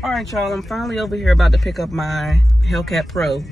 All right, y'all, I'm finally over here about to pick up my Hellcat Pro.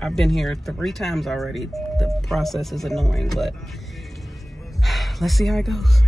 I've been here three times already. The process is annoying, but let's see how it goes.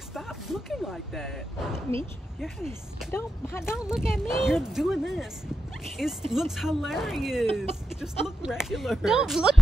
Stop looking like that. Me? Yes. Don't don't look at me. You're doing this. It looks hilarious. Just look regular. Don't look.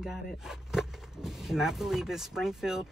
Finally got it. Cannot believe it's Springfield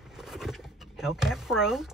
Hellcat Pro.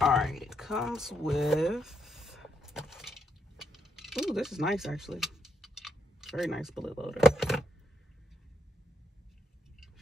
All right, it comes with. Ooh, this is nice actually. Very nice bullet loader.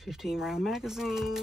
15 round magazine.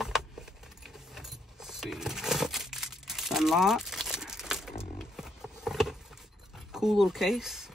Let's see. Unlocked. Cool little case.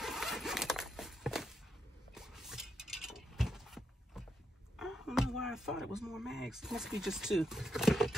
I don't why I thought it was more mags. It must be just two.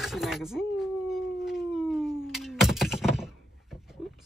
Two magazines. Oops.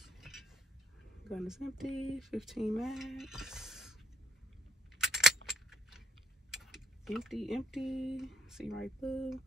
Gun is empty. 15 mags. Empty, empty. See right through.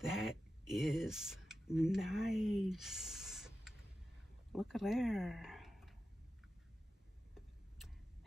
That is nice. Look at there.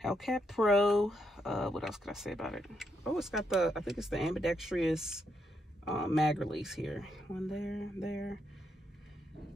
Hellcat Pro. Uh, what else could I say about it? Oh, it's got the, I think it's the ambidextrous uh, mag release here. One there, there.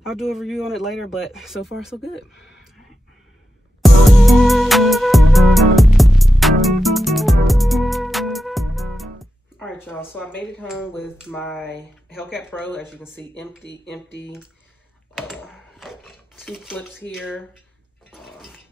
I'll do a review on it later, but so far so good. All right, y'all. So I made it home with my Hellcat Pro. As you can see, empty, empty. Uh, two clips here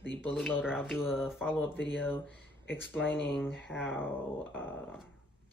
the bullet loader, I'll do a follow-up video explaining how, uh,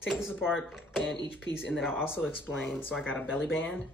take this apart and each piece, and then I'll also explain, so I got a belly band,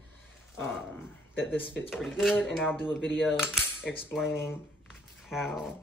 um, that this fits pretty good, and I'll do a video explaining how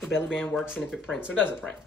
the belly band works and if it prints or doesn't print.